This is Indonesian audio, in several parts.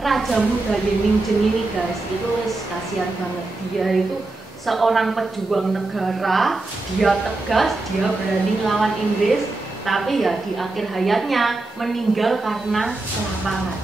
Raja muda Yening ini guys, itu kasihan banget. Dia itu seorang pejuang negara, dia tegas, dia berani melawan Inggris, tapi ya di akhir hayatnya meninggal karena kelaparan.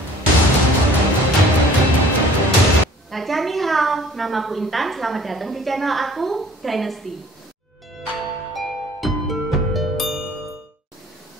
Raja Nihao, namaku Intan, selamat datang di channel aku, Dynasty.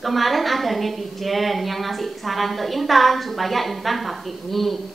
Kemarin ada netizen yang ngasih saran ke Intan supaya Intan pakai mic.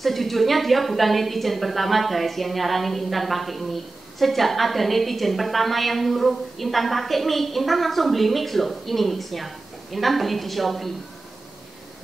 Sejujurnya dia bukan netizen pertama guys yang nyaranin Intan pakai mic. Sejak ada netizen pertama yang nyuruh Intan pakai mic, Intan langsung beli mix loh. Ini mixnya. Intan beli di Shopee.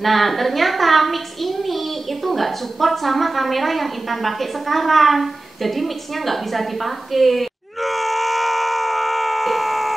Nah ternyata mix ini itu nggak support sama kamera yang Intan pakai sekarang. Jadi mixnya nggak bisa dipakai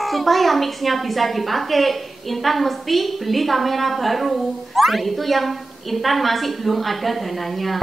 supaya mixnya bisa dipakai Intan mesti beli kamera baru. Dan itu yang Intan masih belum ada dananya.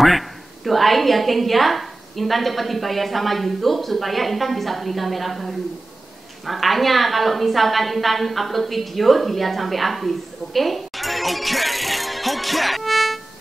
Doain ya geng ya. Intan cepat dibayar sama YouTube supaya Intan bisa beli kamera baru. Makanya kalau misalkan Intan upload video dilihat sampai habis oke? Okay? oke oke.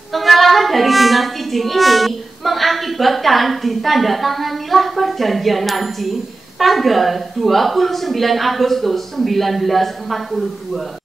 Kekalahan dari dinasti Jing ini mengakibatkan ditandatanganilah perjanjian Nanjing tanggal 29 Agustus 1942.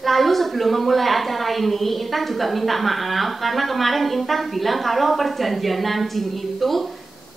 Lalu sebelum memulai acara ini, Intan juga minta maaf karena kemarin Intan bilang kalau perjanjian Nanjing itu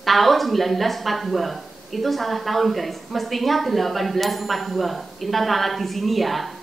tahun 1942. Itu salah tahun guys, mestinya 1842. Intan ralat di sini ya.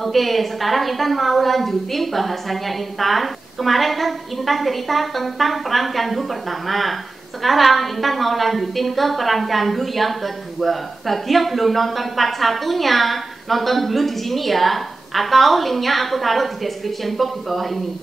Oke, sekarang Intan mau lanjutin bahasanya Intan. Kemarin kan Intan cerita tentang perang candu pertama. Sekarang Intan mau lanjutin ke perang candu yang kedua. Bagi yang belum nonton part satunya, nonton dulu di sini ya. Atau linknya aku taruh di description box di bawah ini.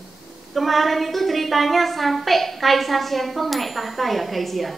Kemarin itu ceritanya sampai Kaisar Xianfeng naik tahta ya guys ya.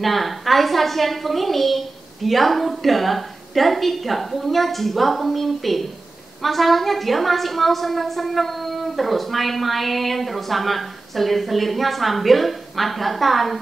Nah, Kaisar Xianfeng ini dia muda dan tidak punya jiwa pemimpin. Masalahnya dia masih mau seneng-seneng terus main-main terus sama selir-selirnya sambil madatan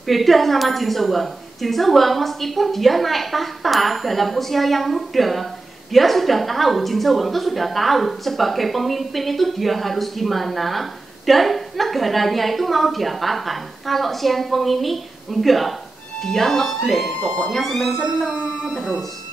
Beda sama Jin Sewang. Jin Sewang meskipun dia naik tahta dalam usia yang muda, dia sudah tahu, Jin Sewang itu sudah tahu sebagai pemimpin itu dia harus gimana dan negaranya itu mau diapakan. Kalau Xian Feng ini enggak, dia ngeblank, pokoknya seneng-seneng terus.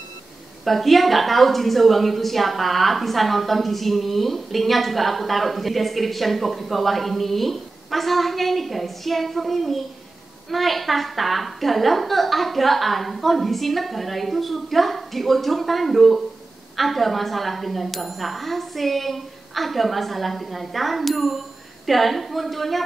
Bagi yang nggak tahu Jin Sewang itu siapa, bisa nonton di sini. Linknya juga aku taruh di description box di bawah ini. Masalahnya ini guys, Xian Feng ini naik tahta dalam keadaan kondisi negara itu sudah di ujung tanduk. Ada masalah dengan bangsa asing, ada masalah dengan candu, dan munculnya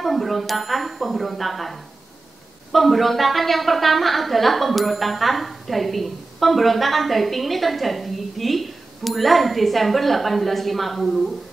pemberontakan-pemberontakan. Pemberontakan yang pertama adalah pemberontakan Daiping. Pemberontakan Daiping ini terjadi di bulan Desember 1850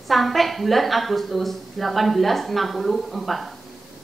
sampai bulan Agustus 1864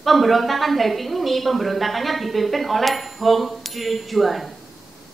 pemberontakan Daiping ini pemberontakannya dipimpin oleh Hong Juan.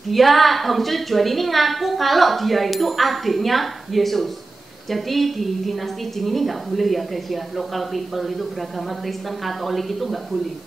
Dia Hong Juan ini ngaku kalau dia itu adiknya Yesus. Jadi di dinasti Jing ini nggak boleh ya guys ya, local people itu beragama Kristen Katolik itu nggak boleh.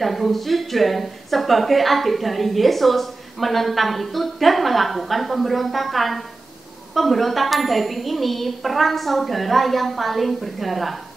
Dan Hong Juan sebagai adik dari Yesus menentang itu dan melakukan pemberontakan. Pemberontakan Daiping ini perang saudara yang paling berdarah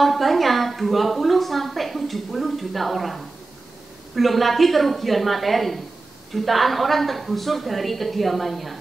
Korbannya 20 sampai 70 juta orang. Belum lagi kerugian materi. Jutaan orang tergusur dari kediamannya.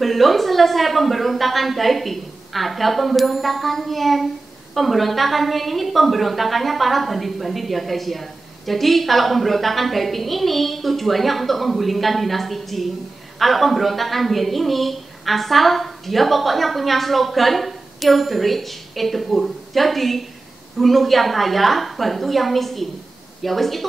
Belum selesai pemberontakan Daiping, ada pemberontakan Yen. Pemberontakan Yen ini pemberontakannya para bandit-bandit ya guys ya. Jadi kalau pemberontakan Daiping ini tujuannya untuk menggulingkan dinasti Jing. Kalau pemberontakan Yen ini asal dia pokoknya punya slogan kill the rich, eat the poor. Jadi bunuh yang kaya, bantu yang miskin. Ya wes itu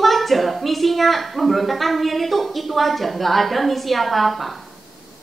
aja, misinya memberontakkan Yen itu itu aja, nggak ada misi apa-apa.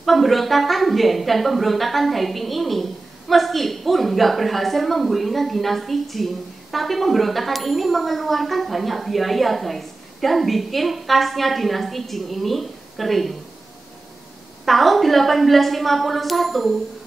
Pemberontakan Yen dan pemberontakan Daiping ini meskipun nggak berhasil menggulingkan dinasti Jin, tapi pemberontakan ini mengeluarkan banyak biaya guys dan bikin kasnya dinasti Jin ini kering. Tahun 1851,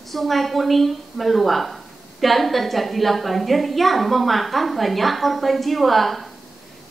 Sungai Kuning meluap dan terjadilah banjir yang memakan banyak korban jiwa.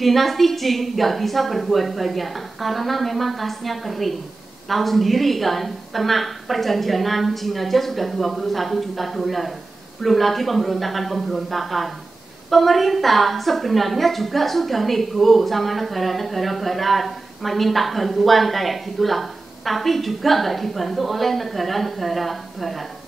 Dinasti Jing nggak bisa berbuat banyak karena memang kasnya kering. Tahu sendiri kan, kena perjanjian Jing aja sudah 21 juta dolar. Belum lagi pemberontakan-pemberontakan. Pemerintah sebenarnya juga sudah nego sama negara-negara barat, minta bantuan kayak gitulah. Tapi juga nggak dibantu oleh negara-negara barat.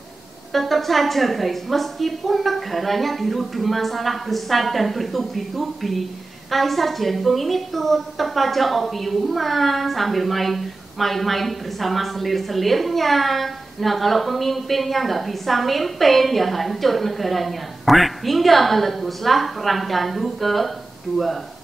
Tetap saja guys, meskipun negaranya dirudung masalah besar dan bertubi-tubi, Kaisar Jenfeng ini tuh tetap aja opiuman sambil main main-main bersama selir-selirnya. Nah kalau pemimpinnya nggak bisa mimpin ya hancur negaranya. Hingga meletuslah perang candu kedua.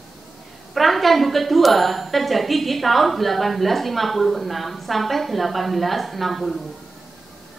Perang candu kedua terjadi di tahun 1856 sampai 1860.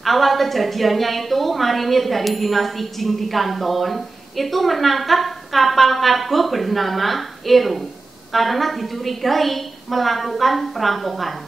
Awal kejadiannya itu marinir dari dinasti Jing di Kanton itu menangkap kapal kargo bernama Eru karena dicurigai melakukan perampokan.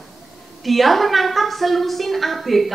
Dia menangkap selusin ABK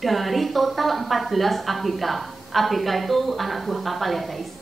dari total 14 ABK. ABK itu anak buah kapal ya guys.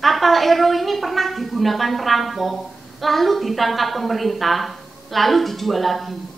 Kapal Ero ini pernah digunakan perampok, lalu ditangkap pemerintah, lalu dijual lagi.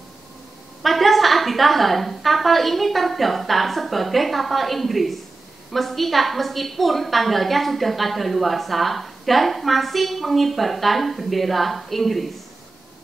Pada saat ditahan, kapal ini terdaftar sebagai kapal Inggris. Meski, meskipun tanggalnya sudah kadaluarsa dan masih mengibarkan bendera Inggris.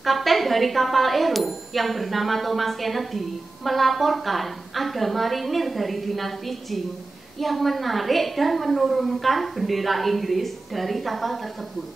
Kapten dari kapal Ero yang bernama Thomas Kennedy melaporkan ada marinir dari dinasti Jing yang menarik dan menurunkan bendera Inggris dari kapal tersebut.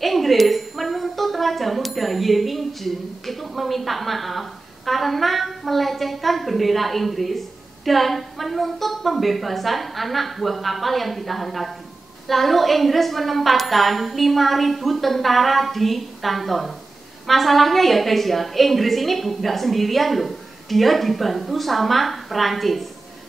Inggris menuntut Raja Muda Ye Mingjin itu meminta maaf karena melecehkan bendera Inggris dan menuntut pembebasan anak buah kapal yang ditahan tadi. Lalu Inggris menempatkan 5.000 tentara di Kanton Masalahnya ya guys ya, Inggris ini nggak sendirian loh. Dia dibantu sama Perancis.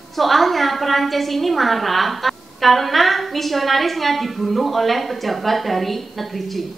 Soalnya Perancis ini marah karena misionarisnya dibunuh oleh pejabat dari negeri Jin.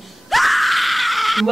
23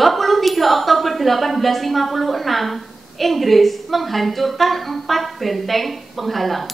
Oktober 1856, Inggris menghancurkan empat benteng penghalang.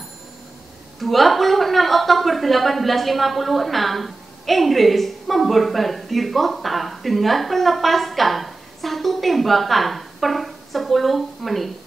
26 Oktober 1856, Inggris memborbardir kota dengan melepaskan satu tembakan per 10 menit.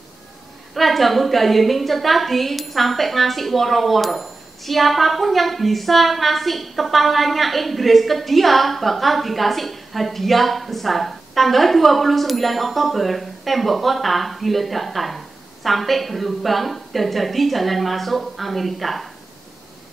Raja muda Yeming tadi sampai ngasih woro-woro. Siapa pun yang bisa ngasih kepalanya Inggris ke dia bakal dikasih hadiah besar. Tanggal 29 Oktober, tembok kota diledakkan sampai berlubang dan jadi jalan masuk Amerika.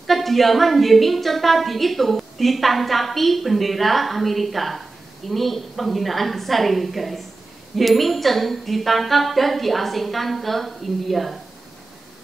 Kediaman Yeming tadi itu ditancapi bendera Amerika ini penghinaan besar ini guys. Ye Ming-chen ditangkap dan diasingkan ke India.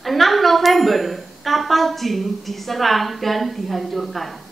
6 November, kapal Jin diserang dan dihancurkan.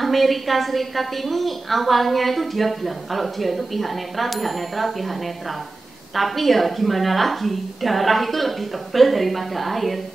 Amerika Serikat ini awalnya itu dia bilang kalau dia itu pihak netral, pihak netral, pihak netral. Tapi ya gimana lagi, darah itu lebih tebal daripada air.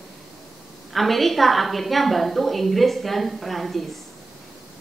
Amerika akhirnya bantu Inggris dan Perancis.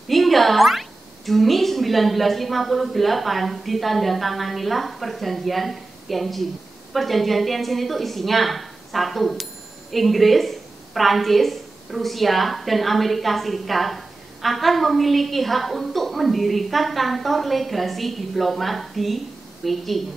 Hingga Juni 1958 ditandatanganilah perjanjian Tianjin. Perjanjian Tianjin itu isinya satu, Inggris, Prancis, Rusia, dan Amerika Serikat akan memiliki hak untuk mendirikan kantor legasi diplomat di Beijing.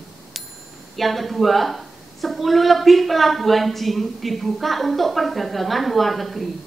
Yang kedua, 10 lebih pelabuhan Jing dibuka untuk perdagangan luar negeri,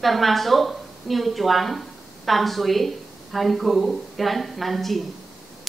termasuk New Chuang, Tanshui, Hankou, dan Nanjing.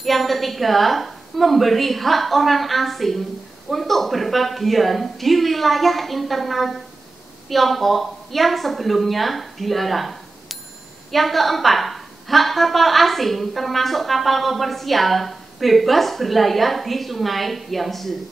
Yang ketiga, memberi hak orang asing untuk berpergian di wilayah internal Tiongkok yang sebelumnya dilarang. Yang keempat, hak kapal asing termasuk kapal komersial bebas berlayar di sungai Yangtze.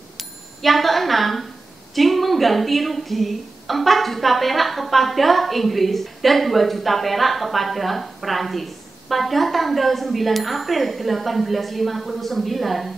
Yang keenam, Jing mengganti rugi 4 juta perak kepada Inggris dan 2 juta perak kepada Perancis. Pada tanggal 9 April 1859,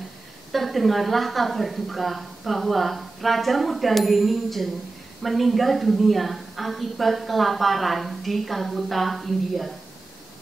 terdengarlah kabar duka bahwa Raja Muda Ye Mingzhen meninggal dunia akibat kelaparan di Kalkuta, India.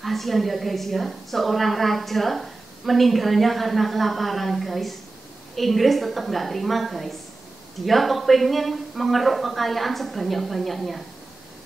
Kasihan ya guys ya, seorang raja meninggalnya karena kelaparan guys. Inggris tetap nggak terima guys. Dia kepengen mengeruk kekayaan sebanyak-banyaknya.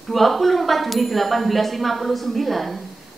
24 Juni 1859,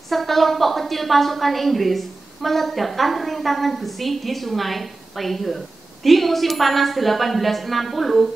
sekelompok kecil pasukan Inggris meledakkan rintangan besi di sungai Peihe. Di musim panas 1860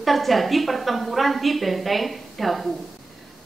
terjadi pertempuran di benteng Dapu.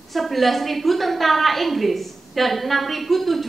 11.000 tentara Inggris dan 6.700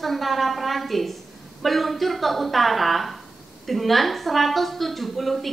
tentara Perancis meluncur ke utara dengan 173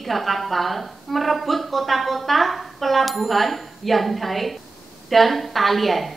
kapal merebut kota-kota pelabuhan Yandai dan Talian.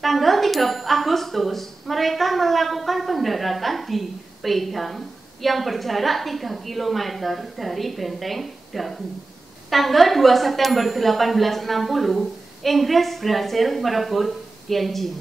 Tanggal 3 Agustus, mereka melakukan pendaratan di Pedang yang berjarak 3 km dari benteng Dagu. Tanggal 2 September 1860, Inggris berhasil merebut Tianjin.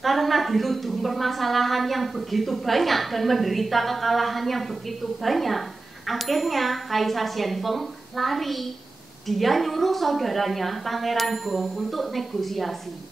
Karena dirudung permasalahan yang begitu banyak dan menderita kekalahan yang begitu banyak, akhirnya Kaisar Xianfeng lari. Dia nyuruh saudaranya Pangeran Gong untuk negosiasi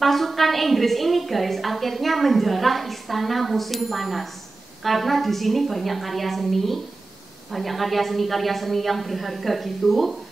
pasukan Inggris ini guys akhirnya menjarah istana musim panas karena di sini banyak karya seni banyak karya seni karya seni yang berharga gitu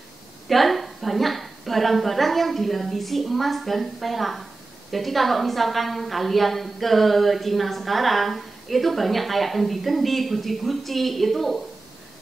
dan banyak barang-barang yang dilapisi emas dan perak. Jadi kalau misalkan kalian ke Cina sekarang itu banyak kayak kendi-kendi, guci-guci itu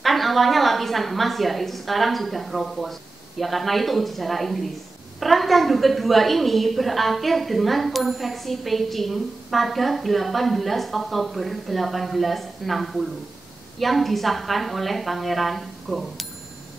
kan awalnya lapisan emas ya itu sekarang sudah kropos ya karena itu sejarah Inggris Perang candu kedua ini berakhir dengan konveksi Beijing pada 18 Oktober 1860 yang disahkan oleh Pangeran Gong.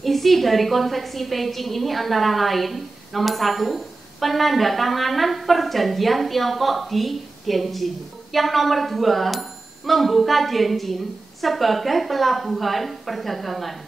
Isi dari konveksi Beijing ini antara lain nomor satu penandatanganan perjanjian Tiongkok di Tianjin. Yang nomor dua membuka Tianjin sebagai pelabuhan perdagangan.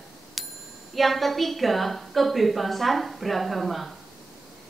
Yang ketiga kebebasan beragama.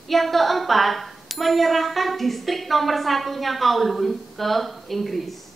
Yang keempat, menyerahkan distrik nomor satunya Kowloon ke Inggris.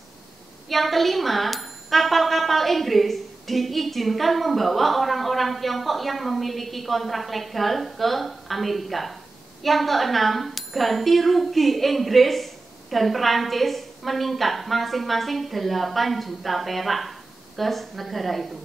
Yang kelima, kapal-kapal Inggris diizinkan membawa orang-orang Tiongkok yang memiliki kontrak legal ke Amerika. Yang keenam, ganti rugi Inggris dan Perancis meningkat masing-masing 8 juta perak ke negara itu.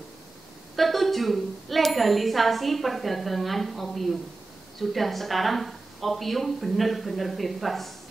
Ketujuh, legalisasi perdagangan opium. Sudah sekarang opium bener-bener bebas.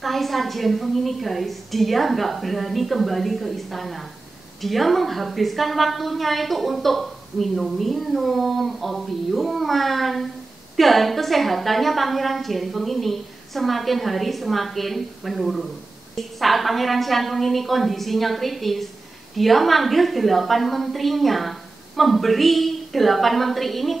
Kaisar Jenfeng ini guys, dia nggak berani kembali ke istana. Dia menghabiskan waktunya itu untuk minum-minum, opiuman, dan kesehatannya Pangeran Jenfeng ini semakin hari semakin menurun. Saat Pangeran Xianfeng ini kondisinya kritis, dia manggil delapan menterinya memberi delapan menteri ini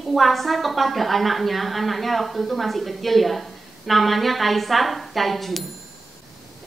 kuasa kepada anaknya. Anaknya waktu itu masih kecil ya. Namanya Kaisar Caijun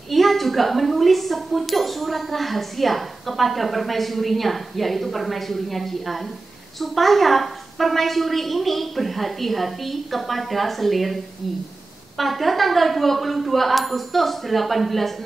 ia juga menulis sepucuk surat rahasia kepada permaisurinya yaitu permaisurinya Jian supaya permaisuri ini berhati-hati kepada Selir Yi. Pada tanggal 22 Agustus 1861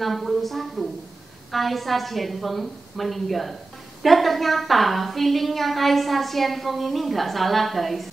Kaisar Jianfeng meninggal dan ternyata feelingnya Kaisar Xianfeng ini nggak salah guys.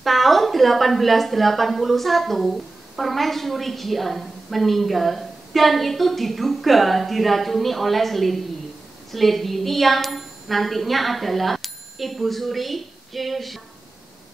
Tahun 1881, Permaisuri Jian meninggal dan itu diduga diracuni oleh Selirgi. Selirgi ini yang nantinya adalah Ibu Suri Jush.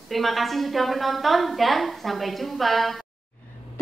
Terima kasih sudah menonton dan sampai jumpa.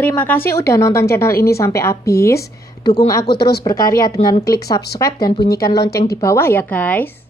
Terima kasih udah nonton channel ini sampai habis. Dukung aku terus berkarya dengan klik subscribe dan bunyikan lonceng di bawah ya guys.